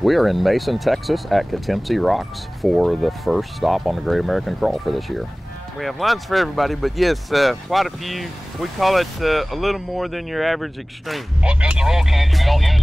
We are in Mason, Texas at Katemcy Rocks for the first stop on the Great American Crawl for this year. We have lines for everybody, but yes, uh, quite a few. We call it uh, a little more than your average extreme. What good's the roll cage if you don't use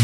it?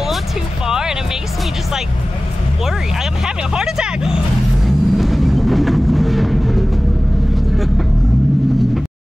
a little too far and it makes me just like worry. I'm having a heart attack.